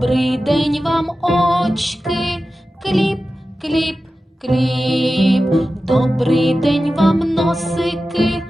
день вам очки, кліп, кліп, кліп. Добрий день вам носики,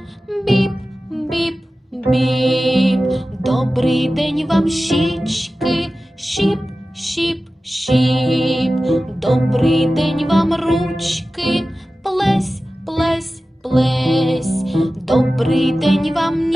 біп, біп, біп. Добрий день вам щічки, щіп, щіп, щіп. Добрий день вам ручки, плесь, плесь, плесь. Добрий день вам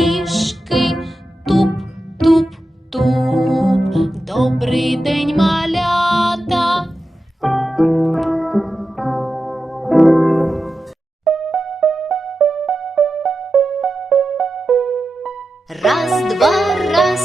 Добрий день, малята. Раз, два, раз,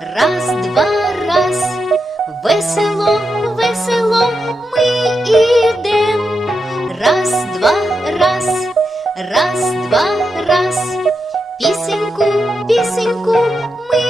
раз, два, раз. Весело, весело ми ідем. Раз, два, раз, раз, два, раз. Пісеньку, пісеньку ми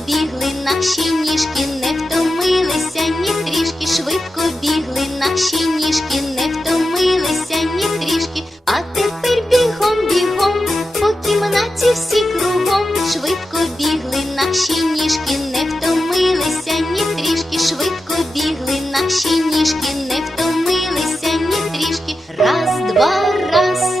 наші ніжки, не втомилися ні трішки. Раз, два, раз.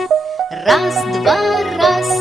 Раз, два, раз,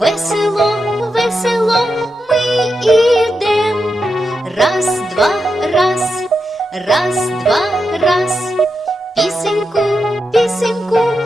весело, весело ми ідем. Раз, два, раз, раз, два, раз. Пісеньку, пісеньку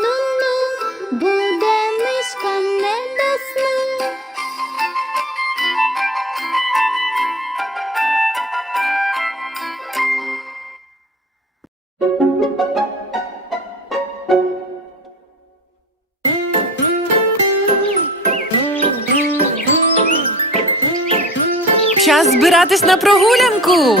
Час збиратись на прогулянку.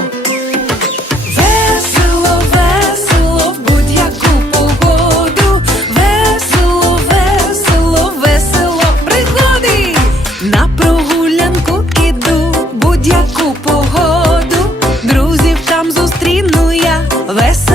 Весело, весело в будь-яку погоду. Весело, весело, весело пригоди. На прогулянку іду будь-яку погоду. Друзів там зустріну я. Весело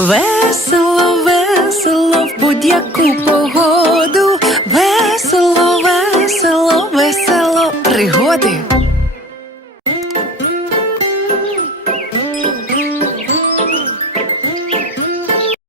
Весело, весело в будь-яку погоду. Весело, весело, весело пригоди.